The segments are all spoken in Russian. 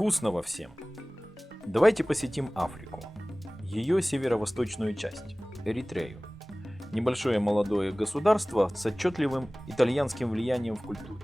Вкусного всем! Давайте посетим Африку. Ее северо-восточную часть – Эритрею. Небольшое молодое государство с отчетливым итальянским влиянием в культуре.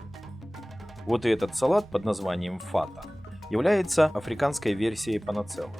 Вот и этот салат под названием фата является африканской версией панацеллы,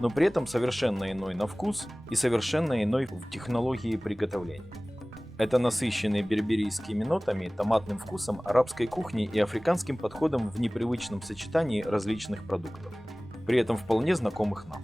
но при этом совершенно иной на вкус и совершенно иной в технологии приготовления. Это насыщенный берберийскими нотами, томатным вкусом арабской кухни и африканским подходом в непривычном сочетании различных продуктов, при этом вполне знакомых нам.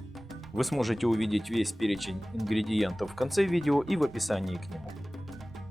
Вы сможете увидеть весь перечень ингредиентов в конце видео и в описании к нему.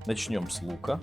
Начнем с лука,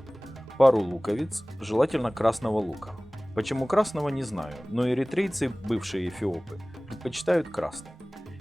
пару луковиц, желательно красного лука. Почему красного не знаю, но эритрейцы, бывшие эфиопы, предпочитают красный.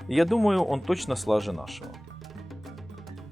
И я думаю, он точно слаже нашего.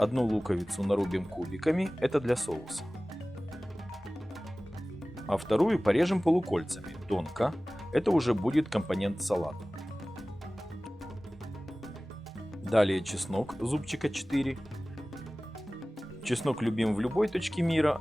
Одну луковицу нарубим кубиками, это для соуса. А вторую порежем полукольцами, тонко, это уже будет компонент салата. Далее чеснок, зубчика 4. Чеснок любим в любой точке мира,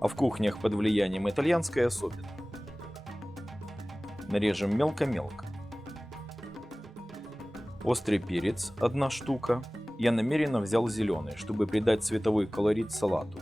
а в кухнях под влиянием итальянской особенно. Нарежем мелко-мелко. Острый перец, одна штука, я намеренно взял зеленый, чтобы придать цветовой колорит салату.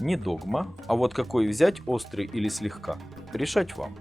Не догма, а вот какой взять, острый или слегка, решать вам.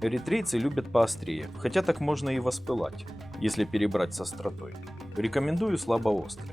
Эритрейцы любят поострее, хотя так можно и воспылать, если перебрать с остротой. Рекомендую слабоострый.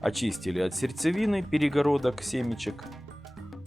Очистили от сердцевины, перегородок, семечек.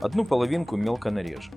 Одну половинку мелко нарежем.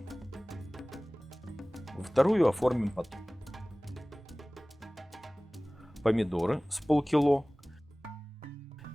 Вторую оформим потом. Помидоры с полкило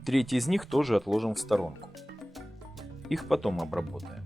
Треть из них тоже отложим в сторонку. Их потом обработаем.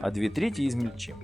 А две трети измельчим.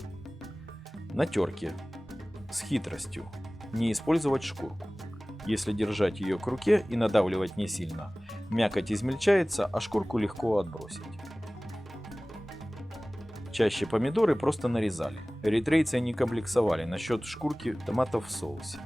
На терке. С хитростью. Не использовать шкурку. Если держать ее к руке и надавливать не сильно, мякоть измельчается, а шкурку легко отбросить. Чаще помидоры просто нарезали. Эритрейцы не комплексовали насчет шкурки томатов в соусе.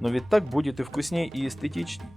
Но ведь так будет и вкуснее, и эстетичнее.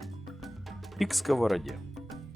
И к сковороде.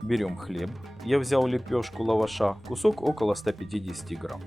Берем хлеб, я взял лепешку лаваша, кусок около 150 грамм.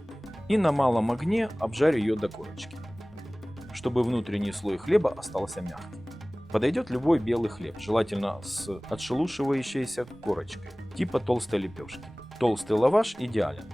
И на малом огне обжарю ее до корочки, чтобы внутренний слой хлеба остался мягким. Подойдет любой белый хлеб, желательно с отшелушивающейся корочкой, типа толстой лепешки. Толстый лаваш идеален.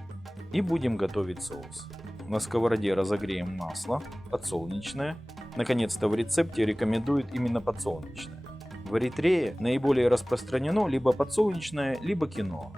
И будем готовить соус. На сковороде разогреем масло, подсолнечное. Наконец-то в рецепте рекомендуют именно подсолнечное. В Эритрее наиболее распространено либо подсолнечное, либо кино.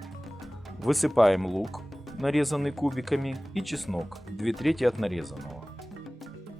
Высыпаем лук, нарезанный кубиками, и чеснок, 2 трети от нарезанного.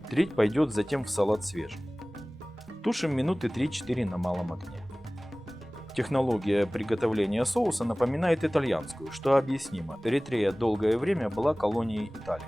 Треть пойдет затем в салат свежий. Тушим минуты 3-4 на малом огне. Технология приготовления соуса напоминает итальянскую, что объяснимо. Эритрея долгое время была колонией Италии.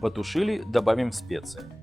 Потушили, добавим специи.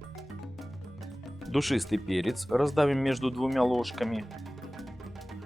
Душистый перец раздавим между двумя ложками,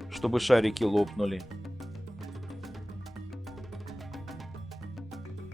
чтобы шарики лопнули.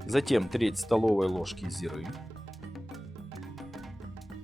Затем треть столовой ложки зиры,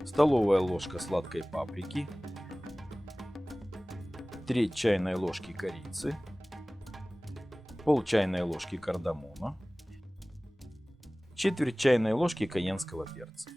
столовая ложка сладкой паприки, треть чайной ложки корицы, пол чайной ложки кардамона, четверть чайной ложки каенского перца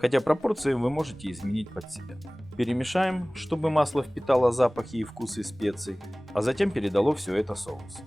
хотя пропорции вы можете изменить под себя. Перемешаем, чтобы масло впитало запахи и вкусы специй, а затем передало все это соус.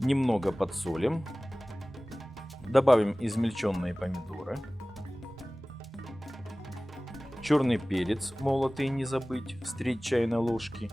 Немного подсолим, добавим измельченные помидоры, черный перец молотый не забыть с 3 чайной ложки,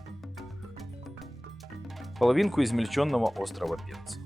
половинку измельченного острого перца.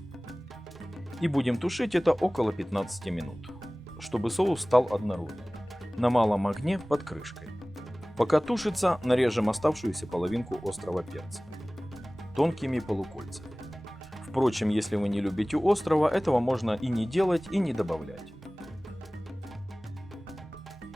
И будем тушить это около 15 минут чтобы соус стал однородным. На малом огне под крышкой. Пока тушится, нарежем оставшуюся половинку острого перца. Тонкими полукольцами. Впрочем, если вы не любите острого, этого можно и не делать, и не добавлять.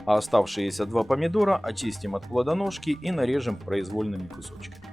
А оставшиеся два помидора очистим от плодоножки и нарежем произвольными кусочками.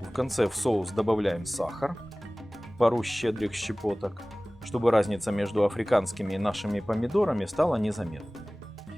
В конце в соус добавляем сахар, пару щедрых щепоток, чтобы разница между африканскими и нашими помидорами стала незаметной.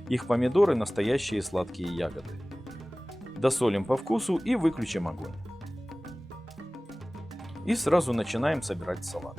Их помидоры настоящие сладкие ягоды. Досолим по вкусу и выключим огонь. И сразу начинаем собирать салат.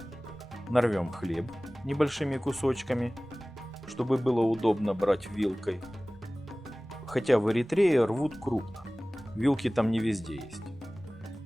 Нарвем хлеб небольшими кусочками. чтобы было удобно брать вилкой. Хотя в Эритрее рвут крупно. Вилки там не везде есть.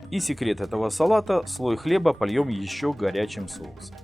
И секрет этого салата – слой хлеба польем еще горячим соусом.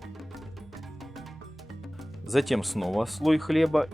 Затем снова слой хлеба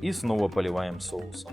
и снова поливаем соусом.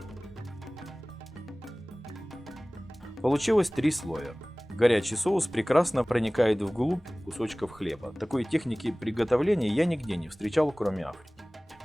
Получилось три слоя. Горячий соус прекрасно проникает вглубь кусочков хлеба. Такой техники приготовления я нигде не встречал, кроме Африки.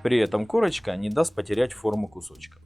При этом корочка не даст потерять форму кусочка.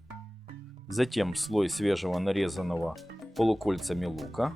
Затем слой свежего нарезанного полукольцами лука.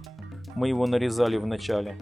Мы его нарезали в начале.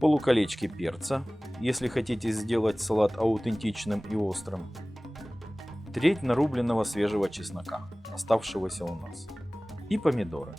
Полуколечки перца, если хотите сделать салат аутентичным и острым. Треть нарубленного свежего чеснока, оставшегося у нас. И помидоры.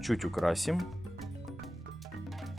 Чуть украсим.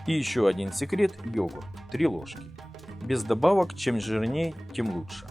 И еще один секрет – йогурт. 3 ложки. Без добавок, чем жирнее, тем лучше.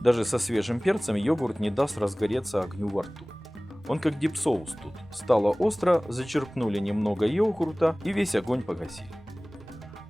Даже со свежим перцем йогурт не даст разгореться огню во рту. Он как дипсоус тут. Стало остро, зачерпнули немного йогурта и весь огонь погасили.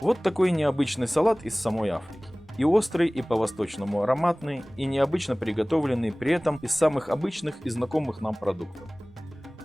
Вот такой необычный салат из самой Африки. И острый, и по-восточному ароматный, и необычно приготовленный при этом из самых обычных и знакомых нам продуктов.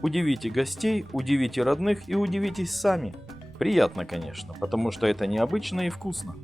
Удивите гостей, удивите родных и удивитесь сами. Приятно, конечно, потому что это необычно и вкусно.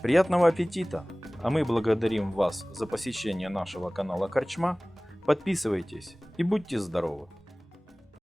Приятного аппетита! А мы благодарим вас за посещение нашего канала Корчма. Подписывайтесь и будьте здоровы!